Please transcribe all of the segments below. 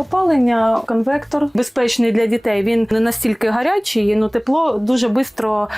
Опалення, конвектор безпечний для дітей. Він не настільки гарячий, ну тепло дуже швидко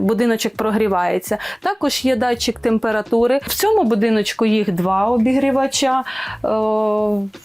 будиночок прогрівається. Також є датчик температури. В цьому будиночку їх два обігрівача. Е,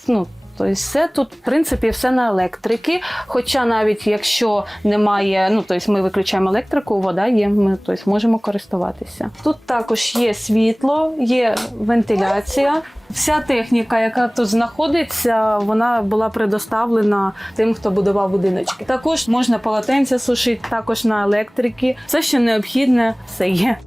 Ну, Тобто все тут, в принципі, все на електрики. Хоча навіть якщо немає, ну тобто ми виключаємо електрику, вода є, ми тобто, можемо користуватися. Тут також є світло, є вентиляція. Вся техніка, яка тут знаходиться, вона була предоставлена тим, хто будував будиночки. Також можна полотенця сушити, також на електрики. Все, що необхідне, все є.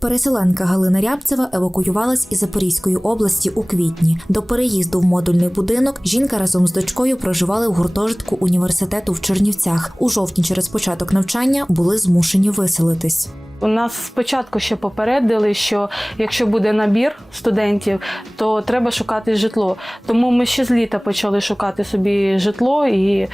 Переселенка Галина Рябцева евакуювалась із Запорізької області у квітні. До переїзду в модульний будинок жінка разом з дочкою проживали в гуртожитку університету в Чернівцях. У жовтні через початок навчання були змушені виселитись. У нас спочатку ще попередили, що якщо буде набір студентів, то треба шукати житло. Тому ми ще з літа почали шукати собі житло і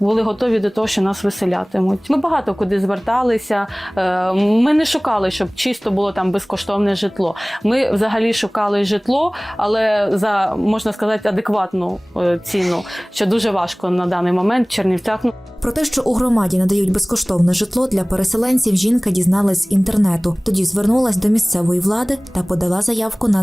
були готові до того, що нас виселятимуть. Ми багато куди зверталися. Е, Ми не шукали, щоб чисто було там безкоштовне житло. Ми взагалі шукали житло, але за можна сказати адекватну е, ціну, що дуже важко на даний момент в Чернівцях. Про те, що у громаді надають безкоштовне житло для переселенців, жінка дізналась з інтернету. Тоді звернулась до місцевої влади та подала заявку на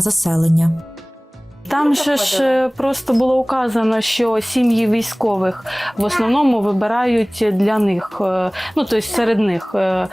заселення. Там же ж е, просто було указано, що сім'ї військових в основному вибирають для них, е, ну тобто серед них. Е,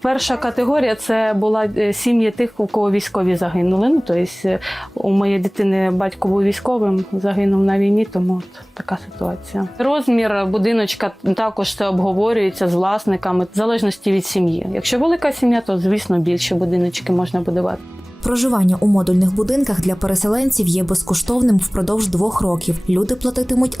Перша категорія це була сім'ї тих, у кого військові загинули. Ну тобто у моєї дитини батько був військовим, загинув на війні, тому от така ситуація. Розмір будиночка також це обговорюється з власниками в залежності від сім'ї. Якщо велика сім'я, то звісно більше будиночки можна будувати. Проживання у модульних будинках для переселенців є безкоштовним впродовж двох років. Люди платитимуть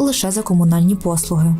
лише за комунальні послуги.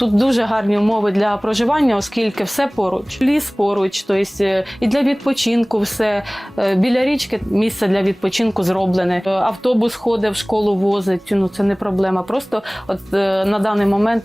Тут дуже гарні умови для проживання, оскільки все поруч. Ліс поруч, тобто і для відпочинку все. Е, Біля річки місце для відпочинку зроблене. Е, Автобус ходить в школу возить. Ну це не проблема. Просто от на даний момент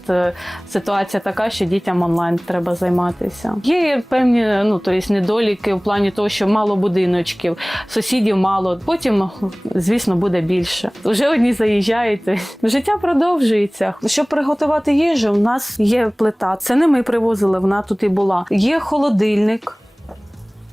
ситуація така, що дітям онлайн треба займатися. Є певні ну, тобто недоліки в плані того, що мало будиночків, сусідів мало. Потім, звісно, буде більше. Вже одні заїжджають. Життя продовжується. Щоб приготувати їжу, у нас є плита. Це не ми привозили, вона тут і була. Є холодильник.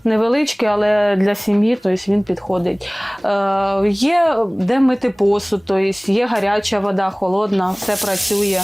Невеличкий, але для сім'ї тобто він підходить. Е, є де мити посуд, тобто є гаряча вода, холодна, все працює.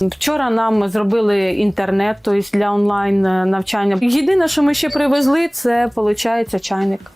Вчора нам зробили інтернет, тобто для онлайн е, навчання. Єдине, що ми ще привезли, це виходить чайник.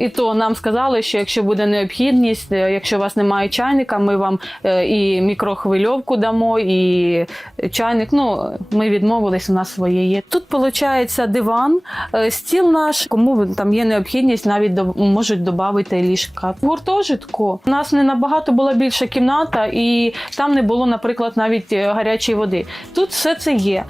І то нам сказали, що якщо буде необхідність, е, якщо у вас немає чайника, ми вам е, і мікрохвильовку дамо, і чайник. Ну, ми відмовились, у нас своє є. Тут виходить диван, е, стіл наш, кому там є необхідність, навіть можуть додати ліжка. В гуртожитку у нас не набагато була більша кімната, і там не було, наприклад, навіть гарячої води. Тут все це є.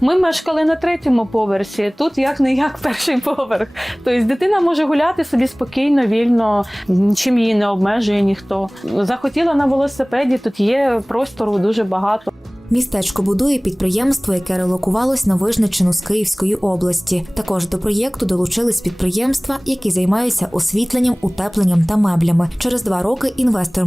Ми мешкали на третьому поверсі, тут як не як перший поверх. Тобто дитина може гуляти собі спокійно, вільно, нічим її не обмежує ніхто. Захотіла на велосипеді, тут є простору дуже багато. Містечко будує підприємство, яке релокувалось на Вижничину з Київської області. Також до проєкту долучились підприємства, які займаються освітленням, утепленням та меблями. Через два роки інвестор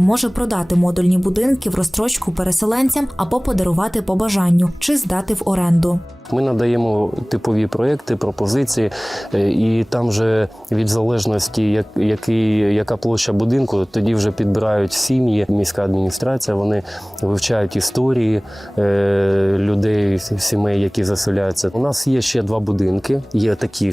може продати модульні будинки в розстрочку переселенцям або подарувати по бажанню чи здати в оренду. Ми надаємо типові проекти, пропозиції, е, і там вже від залежності, як, який, яка площа будинку, тоді вже підбирають сім'ї, міська адміністрація. Вони вивчають історії е, людей, сімей, які заселяються. У нас є ще два будинки, є такі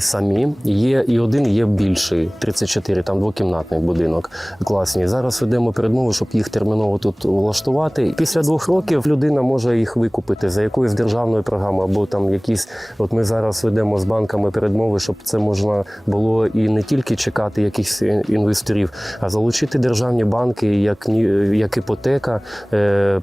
самі, є і один є більший 34, там двокімнатний будинок. Класні. Зараз ведемо передмови, щоб їх терміново тут влаштувати. Після двох років людина може їх викупити за якоюсь державною програмою або там якісь. От ми зараз ведемо з банками передмови, щоб це можна було і не тільки чекати якихось інвесторів, а залучити державні банки як, як іпотека, е,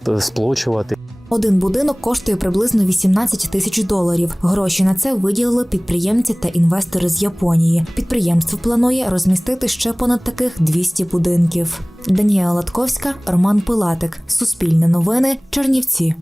сплочувати. Один будинок коштує приблизно 18 тисяч доларів. Гроші на це виділили підприємці та інвестори з Японії. Підприємство планує розмістити ще понад таких 200 будинків. Даніела Латковська, Роман Пилатик. Суспільне новини. Чернівці.